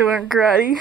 learn karate.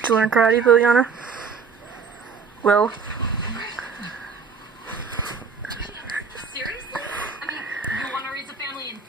Did you learn karate, Liliana? Well, Seriously? I mean, you want to raise a family and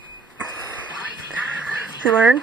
you learned?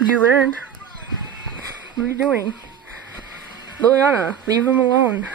You learned? What are you doing? Liliana, leave him alone.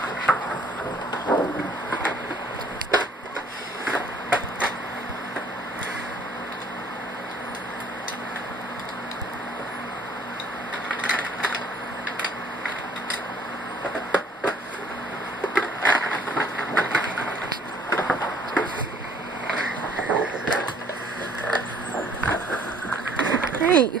Hey,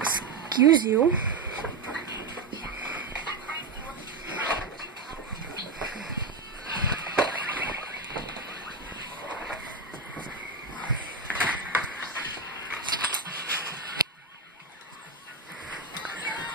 excuse you.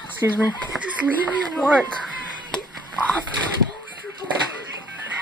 Excuse me. Just leave me alone. What? Off the poster board.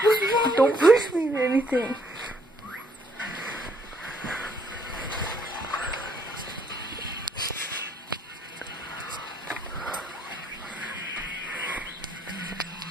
What's wrong? Don't push me or anything.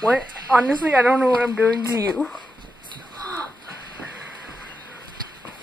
What? Honestly, I don't know what I'm doing to you.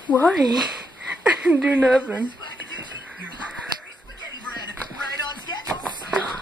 Why? I didn't do nothing. Spaghetti bread, right on schedule. Stop.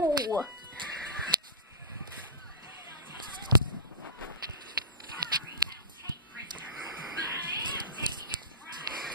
Ow.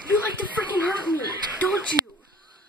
You like to freaking hurt me, don't you?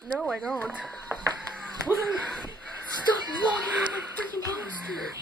No, I don't.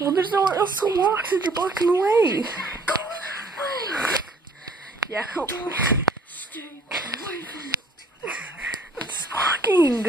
Well, there's nowhere else to walk since you're blocking the way. Go. Yeah. Don't stay away from it. It's walking.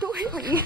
Don't hit me.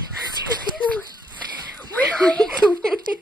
Really? really?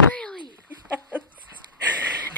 Really? Yes.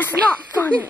It's not funny.